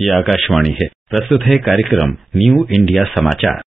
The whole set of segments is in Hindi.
ये आकाशवाणी है। प्रस्तुत है कार्यक्रम न्यू इंडिया समाचार।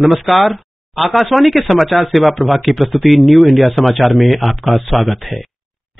नमस्कार। आकाशवाणी के समाचार सेवा प्रभाग की प्रस्तुति न्यू इंडिया समाचार में आपका स्वागत है।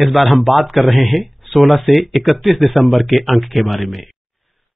इस बार हम बात कर रहे हैं 16 से 31 दिसंबर के अंक के बारे में।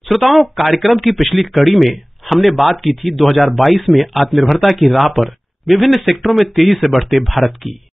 श्रोताओं, कार्यक्रम की पिछली कड़ी में हमने बात की थी 2022 में आत्मनिर्भरता की राह पर विभिन्न सेक्टरों में तेज़ी से बढ़ते भारत की।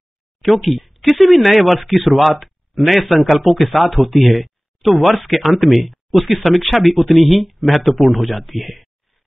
क्योंकि किसी भी नए वर्ष की शुरुआत नए संकल्पों के साथ होती है तो वर्ष के अंत में उसकी समीक्षा भी उतनी ही महत्वपूर्ण हो जाती है।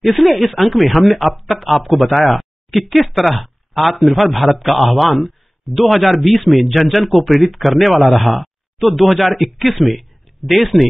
इसलिए इस अंक में हमने अब तक आपको बताया कि किस तरह आत्मनिर्भर भारत का आह्वान 2020 में जन जन को प्रेरित करने वाला रहा तो 2021 में देश ने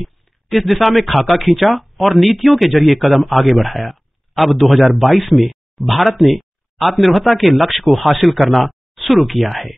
इस दिशा में खाका खींचा और नीतियों के ज़रिए कदम आगे बढ़ाया। अब 2022 में भारत ने आत्मनिर्भरता के लक्ष्य को हासिल करना शुरू किया है।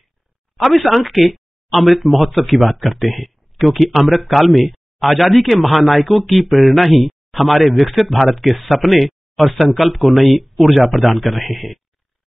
अब इस अंक के अमृत महोत्सव की बात करते हैं, क्योंकि अमृत काल में आज़ादी के महानायकों की प्रेरणा ही हमारे विकसित भारत के सपने और संकल्प को नई ऊर्जा प्रदान कर रहे हैं।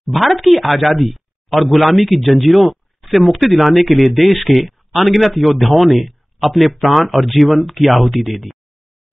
भारत की आज़ादी और गुलामी की जंजीरों से मुक्ति दिलाने के लिए देश के अनगिनत योद्धाओं ने अपने प्राण और जीवन की आहुति दे दी।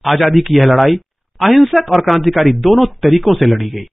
आज़ादी की यह लड़ाई अहिंसक और क्रांतिकारी दोनों तरीकों से लड़ी गई।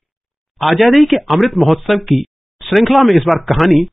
आज़ादी के अमृत महोत्सव की श्रृंखला में इस बार कहानी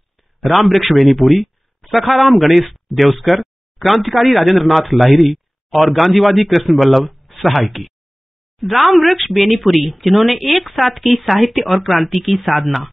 राम वृक्ष बेनीपुरी सखाराम गणेश देवस्कर, क्रांतिकारी राजेंद्र नाथ लाहिरी और गांधीवादी कृष्ण वल्लभ सहाय की राम वृक्ष बेनीपुरी जिन्होंने एक साथ की साहित्य और क्रांति की साधना।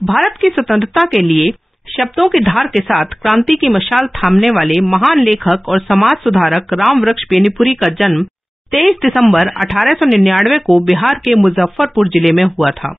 भारत की स्वतंत्रता के लिए शब्दों की धार के साथ क्रांति की मशाल थामने वाले महान लेखक और समाज सुधारक राम वृक्ष बेनीपुरी का जन्म 23 दिसंबर 1899 को बिहार के मुजफ्फरपुर ज़िले में हुआ था।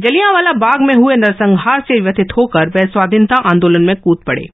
जलियांवाला बाग में हुए नरसंहार से व्यथित होकर वे स्वाधीनता आंदोलन में कूद पड़े।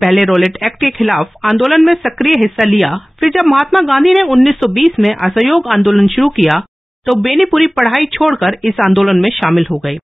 पहले रोलेट एक्ट के खिलाफ आंदोलन में सक्रिय हिस्सा लिया, फिर जब महात्मा गांधी ने 1920 में असहयोग आंदोलन शुरू किया तो बेनीपुरी पढ़ाई छोड़कर इस आंदोलन में शामिल हो गए।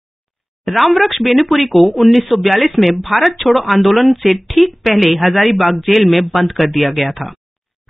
रामवृक्ष बेनीपुरी को 1942 में भारत छोड़ो आंदोलन से ठीक पहले हजारीबाग जेल में बंद कर दिया गया था।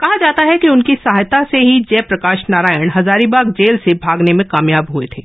कहा जाता है कि उनकी सहायता से ही जयप्रकाश नारायण हजारीबाग जेल से भागने में कामयाब हुए थे।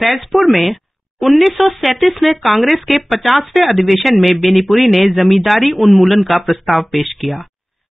फैजपुर में 1937 में कांग्रेस के पचासवें अधिवेशन में बेनीपुरी ने जमींदारी उन्मूलन का प्रस्ताव पेश किया।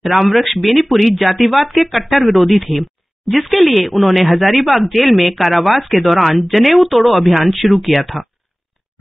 रामवृक्ष बेनीपुरी जातिवाद के कट्टर विरोधी थे, जिसके लिए उन्होंने हजारीबाग जेल में कारावास के दौरान जनेऊ तोड़ो अभियान शुरू किया था।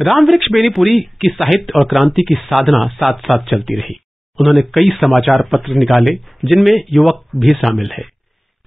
रामवृक्ष बेनीपुरी की साहित्य और क्रांति की साधना साथ साथ चलती रही। उन्होंने कई समाचार पत्र निकाले, जिनमें युवक भी शामिल है।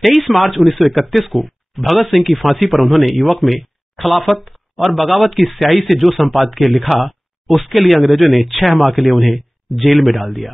23 मार्च 1931 को भगत सिंह की फांसी पर उन्होंने युवक में खिलाफत और बगावत की स्याही से जो संपादकीय लिखा, उसके लिए अंग्रेज़ों ने छह माह के लिए उन्हें जेल में डाल दिया।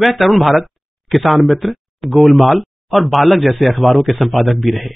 वह तरुण भारत, किसान मित्र, गोलमाल और बालक जैसे अखबारों के संपादक भी रहे।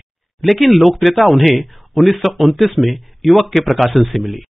लेकिन लोकप्रियता उन्हें उन्नीस सौ उनतीस में युवक के प्रकाशन से मिली।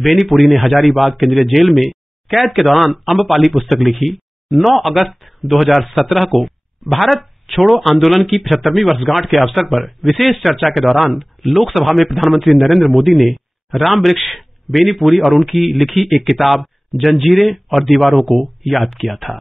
बेनीपुरी ने हजारीबाग केंद्रीय जेल में कैद के दौरान अम्बपाली पुस्तक लिखी। 9 अगस्त 2017 को भारत छोड़ो आंदोलन की पचहत्तरवीं वर्षगांठ के अवसर पर विशेष चर्चा के दौरान लोकसभा में प्रधानमंत्री नरेंद्र मोदी ने राम वृक्ष बेनीपुरी और उनकी लिखी एक किताब, जंजीरें और दीवारों को याद किया था।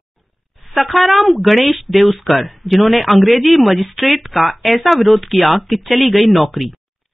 सखाराम गणेश देउस्कर जिन्होंने अंग्रेज़ी मजिस्ट्रेट का ऐसा विरोध किया कि चली गई नौकरी।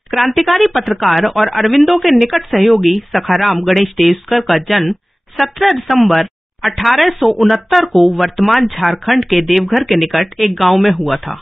क्रांतिकारी पत्रकार और अरविंदो के निकट सहयोगी सखाराम गणेश देउस्कर का जन्म 17 दिसंबर अठारह सौ उनहत्तर को वर्तमान झारखंड के देवघर के निकट एक गाँव में हुआ था।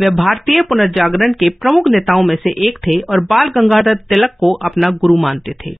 वे भारतीय पुनर्जागरण के प्रमुख नेताओं में से एक थे और बाल गंगाधर तिलक को अपना गुरु मानते थे।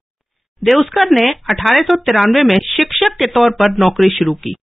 देउस्कर ने अठारह सौ तिरानवे में शिक्षक के तौर पर नौकरी शुरू की।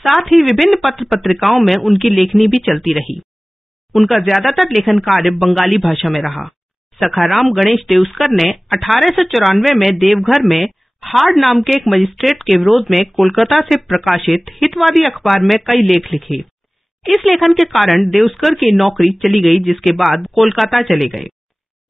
साथ ही विभिन्न पत्र पत्रिकाओं में उनकी लेखनी भी चलती रही। उनका ज़्यादातर लेखन कार्य बंगाली भाषा में रहा। सखाराम गणेश देउस्कर ने अठारह सौ चौरानवे में देवघर में हार्ड नाम के एक मजिस्ट्रेट के विरोध में कोलकाता से प्रकाशित हितवादी अखबार में कई लेख लिखे। इस लेखन के कारण देवस्कर की नौकरी चली गई, जिसके बाद कोलकाता चले गए।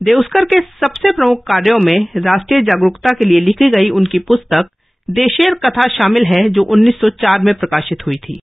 देवस्कर के सबसे प्रमुख कार्यों में राष्ट्रीय जागरूकता के लिए लिखी गई उनकी पुस्तक, देशेर कथा शामिल है, जो 1904 में प्रकाशित हुई थी।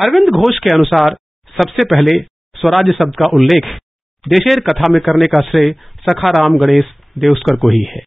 अरविंद घोष के अनुसार, सबसे पहले स्वराज्य शब्द का उल्लेख देशेर कथा में करने का श्रेय सखाराम गणेश देवस्कर को ही है।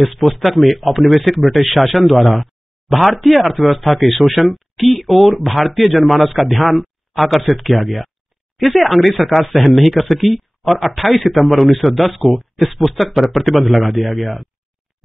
इस पुस्तक में औपनिवेशिक ब्रिटिश शासन द्वारा भारतीय अर्थव्यवस्था के शोषण की ओर भारतीय जनमानस का ध्यान आकर्षित किया गया। इसे अंग्रेज़ सरकार सहन नहीं कर सकी और 28 सितंबर 1910 को इस पुस्तक पर प्रतिबंध लगा दिया गया।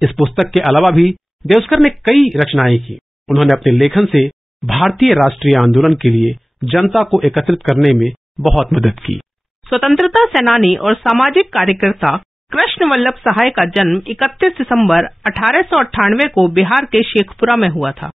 इस पुस्तक के अलावा भी देवस्कर ने कई रचनाएँ की। उन्होंने अपने लेखन से भारतीय राष्ट्रीय आंदोलन के लिए जनता को एकत्रित करने में बहुत मदद की। स्वतंत्रता सेनानी और सामाजिक कार्यकर्ता कृष्ण वल्लभ सहाय का जन्म 31 दिसंबर अठारह सौ अठानवे को बिहार के शेखपुरा में हुआ था।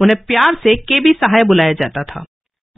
उन्हें प्यार से के बी सहाय बुलाया जाता था।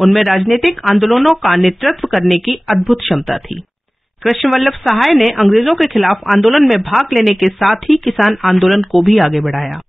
उनमें राजनीतिक आंदोलनों का नेतृत्व करने की अद्भुत क्षमता थी। कृष्ण वल्लभ सहाय ने अंग्रेज़ों के खिलाफ आंदोलन में भाग लेने के साथ ही किसान आंदोलन को भी आगे बढ़ाया।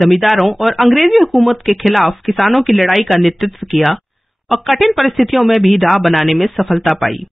जमींदारों और अंग्रेज़ी हुकूमत के खिलाफ किसानों की लड़ाई का नेतृत्व किया और कठिन परिस्थितियों में भी राह बनाने में सफलता पाई।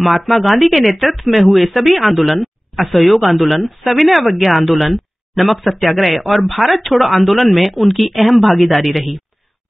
महात्मा गांधी के नेतृत्व में हुए सभी आंदोलन, असहयोग आंदोलन, सविनय अवज्ञा आंदोलन, नमक सत्याग्रह और भारत छोड़ो आंदोलन में उनकी अहम भागीदारी रही।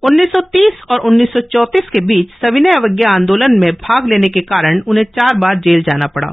1930 और 1934 के बीच सविनय अवज्ञा आंदोलन में भाग लेने के कारण उन्हें चार बार जेल जाना पड़ा।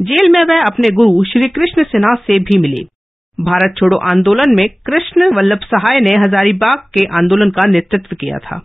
जेल में वह अपने गुरु श्री कृष्ण सिन्हा से भी मिले। भारत छोड़ो आंदोलन में कृष्ण वल्लभ सहाय ने हजारीबाग के आंदोलन का नेतृत्व किया था।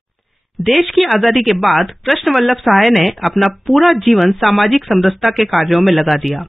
देश की आज़ादी के बाद कृष्ण वल्लभ सहाय ने अपना पूरा जीवन सामाजिक समरसता के कार्यों में लगा दिया।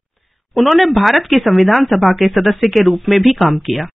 उन्होंने भारत की संविधान सभा के सदस्य के रूप में भी काम किया।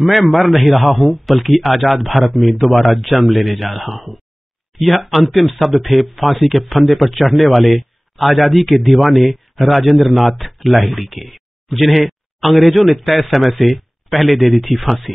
मैं मर नहीं रहा हूँ, बल्कि आज़ाद भारत में दोबारा जन्म लेने जा रहा हूँ। यह अंतिम शब्द थे फांसी के फंदे पर चढ़ने वाले आज़ादी के दीवाने राजेंद्र नाथ लाहिड़ी के, जिन्हें अंग्रेज़ों ने तय समय से पहले दे दी थी फांसी।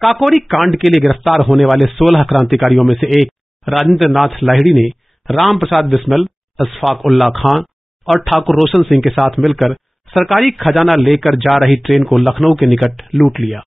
काकोरी कांड के लिए गिरफ़्तार होने वाले सोलह क्रांतिकारियों में से एक राजेंद्र नाथ लाहिड़ी ने राम प्रसाद बिस्मल अशफाक उल्ला खान और ठाकुर रोशन सिंह के साथ मिलकर सरकारी खजाना लेकर जा रही ट्रेन को लखनऊ के निकट लूट लिया।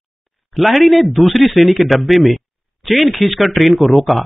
लाहिड़ी ने दूसरी श्रेणी के डब्बे में चेन खींचकर ट्रेन को रोका।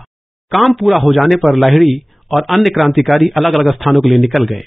काम पूरा हो जाने पर लाहिड़ी और अन्य क्रांतिकारी अलग अलग स्थानों के लिए निकल गए।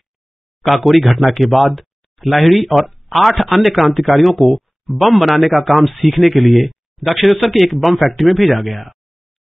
काकोरी घटना के बाद लाहिड़ी और आठ अन्य क्रांतिकारियों को बम बनाने का काम सीखने के लिए दक्षिणेश्वर की एक बम फैक्ट्री में भेजा गया।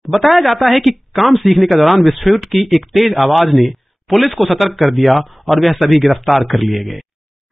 बताया जाता है कि काम सीखने के दौरान विस्फोट की एक तेज आवाज़ ने पुलिस को सतर्क कर दिया और वह सभी गिरफ़्तार कर लिए गए।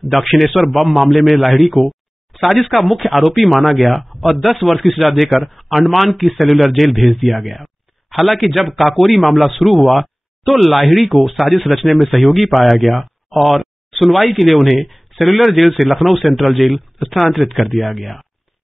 दक्षिणेश्वर बम मामले में लाहिड़ी को साजिश का मुख्य आरोपी माना गया और 10 वर्ष की सजा देकर अंडमान की सेल्यूलर जेल भेज दिया गया। हालाँकि जब काकोरी मामला शुरू हुआ तो लाहिड़ी को साजिश रचने में सहयोगी पाया गया और सुनवाई के लिए उन्हें सेल्यूलर जेल से लखनऊ सेंट्रल जेल स्थानांतरित कर दिया गया।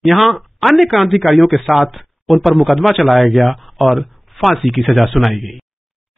यहाँ अन्य क्रांतिकारियों के साथ उन पर मुकदमा चलाया गया और फांसी की सजा सुनाई गई।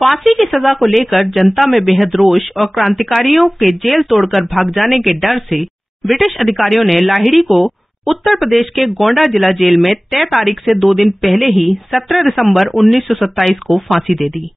फांसी की सजा को लेकर जनता में बेहद रोष और क्रांतिकारियों के जेल तोड़कर भाग जाने के डर से ब्रिटिश अधिकारियों ने लाहिड़ी को उत्तर प्रदेश के गोंडा जिला जेल में तय तारीख से दो दिन पहले ही 17 दिसंबर 1927 को फांसी दे दी।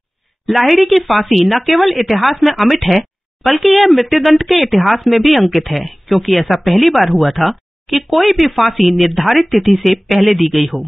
लाहिड़ी की फांसी न केवल इतिहास में अमिट है, बल्कि यह मृत्युदंड के इतिहास में भी अंकित है, क्योंकि ऐसा पहली बार हुआ था कि कोई भी फांसी निर्धारित तिथि से पहले दी गई हो।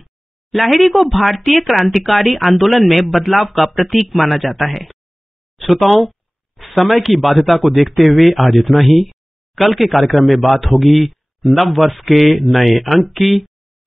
लाहिड़ी को भारतीय क्रांतिकारी आंदोलन में बदलाव का प्रतीक माना जाता है। श्रोताओं, समय की बाध्यता को देखते हुए आज इतना ही। कल के कार्यक्रम में बात होगी नव वर्ष के नए अंक की।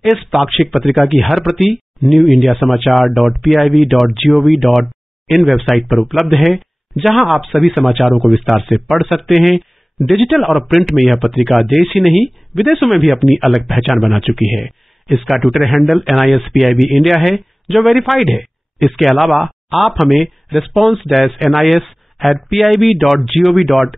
इस पाक्षिक पत्रिका की हर प्रति न्यू इंडिया समाचार dot P I V dot G O V dot in website पर उपलब्ध है, जहाँ आप सभी समाचारों को विस्तार से पढ़ सकते हैं। डिजिटल और प्रिंट में यह पत्रिका देश ही नहीं, विदेशों में भी अपनी अलग पहचान बना चुकी है। इसका ट्विटर हैंडल एनआईएस इंडिया है, जो वेरीफाइड है। इसके अलावा आप हमें response dash NIS at P I B dot G O V dot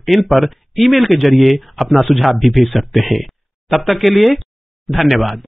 in पर ईमेल के ज़रिए अपना सुझाव भी भेज सकते हैं। तब तक के लिए धन्यवाद।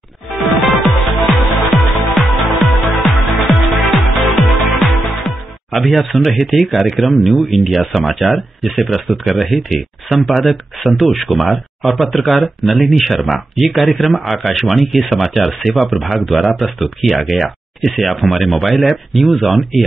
अभी आप सुन रहे थे कार्यक्रम न्यू इंडिया समाचार, जिसे प्रस्तुत कर रहे थे संपादक संतोष कुमार और पत्रकार नलिनी शर्मा। ये कार्यक्रम आकाशवाणी के समाचार सेवा प्रभाग द्वारा प्रस्तुत किया गया। इसे आप हमारे mobile app, news on A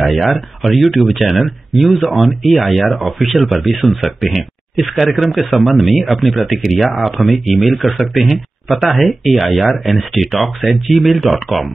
और YouTube channel, news on AIR official पर भी सुन सकते हैं। इस कार्यक्रम के संबंध में अपनी प्रतिक्रिया आप हमें ईमेल कर सकते हैं। पता है A I R N S T talks at Gmail dot com